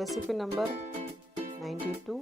Recipe number ninety two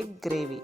egg gravy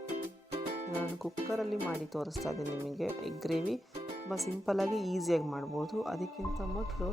ನಾನು ಕುಕ್ಕರಲ್ಲಿ ಮಾಡಿ ತೋರಿಸ್ತಾ ಇದ್ದೀನಿ ನಿಮಗೆ ಎಗ್ ಗ್ರೇವಿ ತುಂಬ ಸಿಂಪಲ್ಲಾಗಿ ಈಸಿಯಾಗಿ ಮಾಡ್ಬೋದು. ಅದಕ್ಕಿಂತ ಮೊದಲು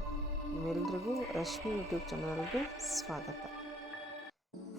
ನಿಮ್ಮೆಲ್ರಿಗೂ ರಶ್ಮಿ ಯೂಟ್ಯೂಬ್ ಚಾನಲ್ಗೆ ಸ್ವಾಗತ.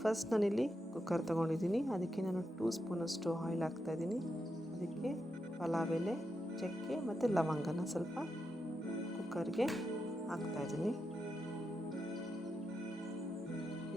ಫಸ್ಟ್ ನಾನಿಲ್ಲಿ ಕುಕ್ಕರ್ ತೊಗೊಂಡಿದ್ದೀನಿ. ಅದಕ್ಕೆ ನಾನು ಟೂ ಸ್ಪೂನಷ್ಟು ಆಯಿಲ್ ಹಾಕ್ತಾಯಿದ್ದೀನಿ ಅದಕ್ಕೆ ಪಲಾವ್ ಎಲೆ, ಚಕ್ಕೆ ಮತ್ತು ಲವಂಗನ ಸ್ವಲ್ಪ ಕುಕ್ಕರ್ಗೆ ಹಾಕ್ತಾಯಿದ್ದೀನಿ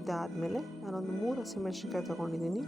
ಇದಾದಮೇಲೆ ನಾನೊಂದು ಮೂರು ಹಸಿಮೆಣ್ಸಿನ್ಕಾಯಿ ತೊಗೊಂಡಿದ್ದೀನಿ.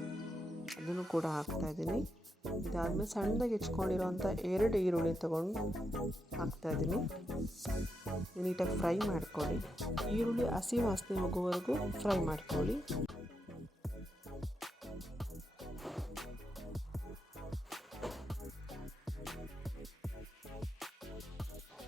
ಅದನ್ನು ಕೂಡ ಹಾಕ್ತಾಯಿದ್ದೀನಿ ಇದಾದಮೇಲೆ ಸಣ್ಣದಾಗಿ ಹೆಚ್ಕೊಂಡಿರೋಂಥ ಎರಡು ಈರುಳ್ಳಿ ತೊಗೊಂಡು ಹಾಕ್ತಾಯಿದ್ದೀನಿ ನೀಟಾಗಿ ಫ್ರೈ ಮಾಡ್ಕೊಳ್ಳಿ. ಈರುಳ್ಳಿ ಹಸಿ ವಾಸನೆ ಹೋಗೋವರೆಗೂ ಫ್ರೈ ಮಾಡ್ಕೊಳ್ಳಿ.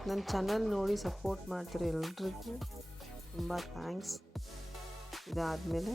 ನನ್ನ ಚಾನಲ್ ನೋಡಿ ಸಪೋರ್ಟ್ ಮಾಡ್ತಿರೋ ಎಲ್ರಿಗೂ. ತುಂಬ ಥ್ಯಾಂಕ್ಸ್. ಇದಾದಮೇಲೆ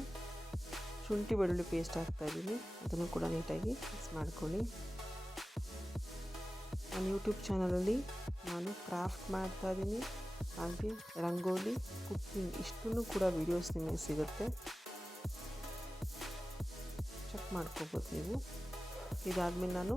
ಶುಂಠಿ ಬೆಳ್ಳುಳ್ಳಿ ಪೇಸ್ಟ್ ಹಾಕ್ತಾಯಿದ್ದೀನಿ ಅದನ್ನು ಕೂಡ ನೀಟಾಗಿ ಮಿಕ್ಸ್ ಮಾಡ್ಕೊಳ್ಳಿ. ನನ್ನ ಯೂಟ್ಯೂಬ್ ಚಾನಲಲ್ಲಿ ನಾನು ಕ್ರಾಫ್ಟ್ ಮಾಡ್ತಾಯಿದ್ದೀನಿ ಹಾಗೆ ರಂಗೋಲಿ ಕುಕ್ಕಿಂಗ್ ಇಷ್ಟನ್ನು ಕೂಡ ವೀಡಿಯೋಸ್ ನಿಮಗೆ ಸಿಗುತ್ತೆ. ಚೆಕ್ ಮಾಡ್ಕೋಬೋದು ನೀವು. ಇದಾದಮೇಲೆ ನಾನು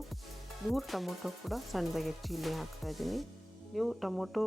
ಮೂರು ಟೊಮೊಟೊ ಕೂಡ ಸಣ್ಣದಾಗಿ ಹೆಚ್ಚಿ ಇಲ್ಲಿ ಹಾಕ್ತಾಯಿದ್ದೀನಿ ನೀವು ಟೊಮೊಟೊ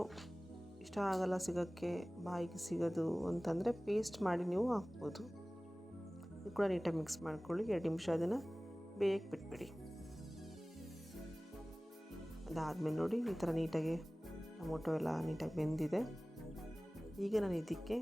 ಇಷ್ಟ ಆಗಲ್ಲ ಸಿಗೋಕ್ಕೆ, ಬಾಯಿಗೆ ಸಿಗೋದು ಅಂತಂದರೆ ಪೇಸ್ಟ್ ಮಾಡಿ ನೀವು ಹಾಕ್ಬೋದು. ಇದು ಕೂಡ ನೀಟಾಗಿ ಮಿಕ್ಸ್ ಮಾಡ್ಕೊಳ್ಳಿ, ಎರಡು ನಿಮಿಷ ಅದನ್ನು ಬೇಯಕ್ಕೆ ಬಿಟ್ಬಿಡಿ. ಅದಾದಮೇಲೆ ನೋಡಿ, ಈ ಥರ ನೀಟಾಗಿ ಟೊಮೊಟೊ ಎಲ್ಲ ನೀಟಾಗಿ ಬೆಂದಿದೆ. ಈಗ ನಾನು ಇದಕ್ಕೆ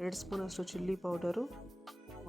ಎರಡು ಸ್ಪೂನಷ್ಟು ಚಿಲ್ಲಿ ಪೌಡರು,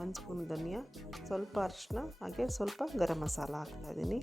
ಒಂದು ಸ್ಪೂನ್ ಧನಿಯಾ, ಸ್ವಲ್ಪ ಅರಿಶಿನ ಹಾಗೆ ಸ್ವಲ್ಪ ಗರಂ ಮಸಾಲ ಹಾಕ್ತಾಯಿದ್ದೀನಿ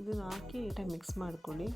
ಇದನ್ನು ಹಾಕಿ ನೀಟಾಗಿ ಮಿಕ್ಸ್ ಮಾಡ್ಕೊಳ್ಳಿ.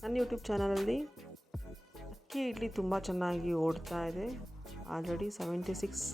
ನನ್ನ ಯೂಟ್ಯೂಬ್ ಚಾನಲಲ್ಲಿ ಅಕ್ಕಿ ಇಡ್ಲಿ ತುಂಬ ಚೆನ್ನಾಗಿ ಓಡ್ತಾ ಇದೆ. Already seventy six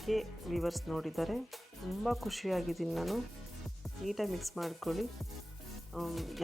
K viewers ನೋಡಿದ್ದಾರೆ. ತುಂಬ ಖುಷಿಯಾಗಿದ್ದೀನಿ ನಾನು. ನೀಟಾಗಿ ಮಿಕ್ಸ್ ಮಾಡ್ಕೊಳ್ಳಿ.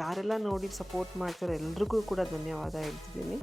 ಯಾರೆಲ್ಲ ನೋಡಿ ಸಪೋರ್ಟ್ ಮಾಡ್ತಾರೆ ಎಲ್ರಿಗೂ ಕೂಡ ಧನ್ಯವಾದ ಹೇಳ್ತಿದ್ದೀನಿ.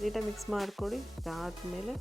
ನೀಟಾಗಿ ಮಿಕ್ಸ್ ಮಾಡ್ಕೊಳ್ಳಿ. ಅದಾದಮೇಲೆ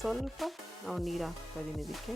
ಸ್ವಲ್ಪ ನಾವು ನೀರು ಹಾಕ್ತಾಯಿದ್ದೀನಿ ಇದಕ್ಕೆ.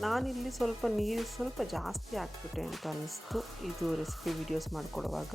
ನಾನಿಲ್ಲಿ ಸ್ವಲ್ಪ ನೀರು ಸ್ವಲ್ಪ ಜಾಸ್ತಿ ಹಾಕ್ಬಿಟ್ಟೆ ಅಂತ ಅನ್ನಿಸ್ತು. ಇದು ರೆಸಿಪಿ ವಿಡಿಯೋಸ್ ಮಾಡ್ಕೊಡುವಾಗ.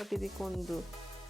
ಬಟ್ ಇದಕ್ಕೊಂದು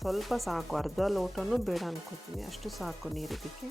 ಸ್ವಲ್ಪ ಸಾಕು, ಅರ್ಧ ಲೋಟನೂ ಬೇಡ ಅನ್ಕೋತೀನಿ. ಅಷ್ಟು ಸಾಕು ನೀರು ಇದಕ್ಕೆ.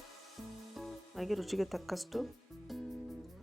ಹಾಗೆ ರುಚಿಗೆ ತಕ್ಕಷ್ಟು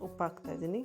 ಉಪ್ಪು ಹಾಕ್ತಾಯಿದ್ದೀನಿ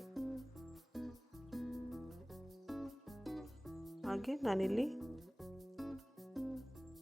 ಹಾಗೆ ನಾನಿಲ್ಲಿ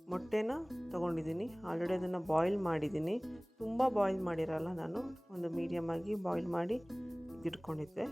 ಮೊಟ್ಟೆನ ತೊಗೊಂಡಿದ್ದೀನಿ. ಆಲ್ರೆಡಿ ಅದನ್ನು ಬಾಯ್ಲ್ ಮಾಡಿದ್ದೀನಿ. ತುಂಬ ಬಾಯ್ಲ್ ಮಾಡಿರಲ್ಲ ನಾನು. ಒಂದು ಮೀಡಿಯಮ್ ಆಗಿ ಬಾಯ್ಲ್ ಮಾಡಿ ಇಟ್ಕೊಂಡಿದ್ದೆ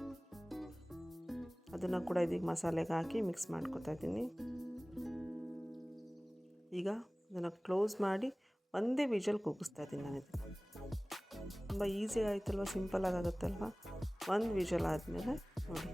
ಅದನ್ನು ಕೂಡ ಇದೀಗ ಮಸಾಲೆಗೆ ಹಾಕಿ ಮಿಕ್ಸ್ ಮಾಡ್ಕೊತಾ ಇದ್ದೀನಿ. ಈಗ ಇದನ್ನು ಕ್ಲೋಸ್ ಮಾಡಿ ಒಂದೇ ವಿಜಲ್ ಕೂಗಿಸ್ತಾ ಇದ್ದೀನಿ ನಾನು ಇದನ್ನು. ತುಂಬ ಈಸಿ ಆಯ್ತಲ್ವ? ಸಿಂಪಲಾಗಿ ಆಗುತ್ತಲ್ವ? ಒಂದು ವಿಜಲ್ ಆದಮೇಲೆ ನೋಡಿ.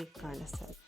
ಈಗ ಕಾಣಿಸ್ತಾ ಇದೆ.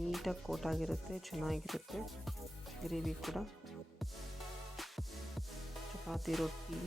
ನೀಟಾಗಿ ಕೋಟಾಗಿರುತ್ತೆ ಚೆನ್ನಾಗಿರುತ್ತೆ. ಗ್ರೇವಿ ಕೂಡ. ಚಪಾತಿ, ರೊಟ್ಟಿ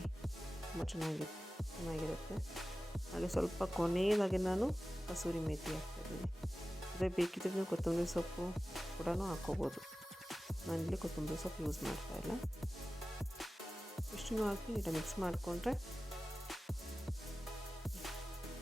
ತುಂಬ ಚೆನ್ನಾಗಿರುತ್ತೆ ಚೆನ್ನಾಗಿರುತ್ತೆ. ಹಾಗೆ ಸ್ವಲ್ಪ ಕೊನೆಯದಾಗಿ ನಾನು ಕಸೂರಿ ಮೇಥಿ ಹಾಕ್ತಾಯಿದ್ದೀನಿ ಅದೇ ಬೇಕಿದ್ರೆ ಕೊತ್ತಂಬರಿ ಸೊಪ್ಪು ಕೂಡ ಹಾಕ್ಕೋಬೋದು ನಾನಿಲ್ಲಿ ಕೊತ್ತಂಬರಿ ಸೊಪ್ಪು ಯೂಸ್ ಮಾಡ್ತಾಯಿಲ್ಲ ಇಷ್ಟನ್ನು ಹಾಕಿ ನೀಟಾಗಿ ಮಿಕ್ಸ್ ಮಾಡಿಕೊಂಡ್ರೆ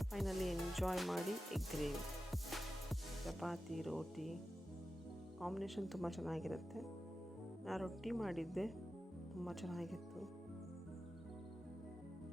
ಫೈನಲಿ ಎಂಜಾಯ್ ಮಾಡಿ ಎಗ್ ಗ್ರೇವಿ ಚಪಾತಿ, ರೋಟಿ ಕಾಂಬಿನೇಷನ್ ತುಂಬ ಚೆನ್ನಾಗಿರುತ್ತೆ. ನಾ ರೊಟ್ಟಿ ಮಾಡಿದ್ದೆ, ತುಂಬ ಚೆನ್ನಾಗಿತ್ತು.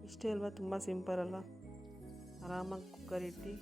ಇಷ್ಟೇ ಅಲ್ವಾ? ತುಂಬ ಸಿಂಪಲ್ ಅಲ್ವಾ? ಆರಾಮಾಗಿ ಕುಕ್ಕರ್ ಇಟ್ಟು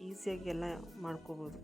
ಈಸಿಯಾಗಿ ಎಲ್ಲ ಮಾಡ್ಕೋಬೋದು.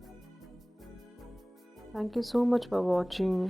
Thank you so much for watching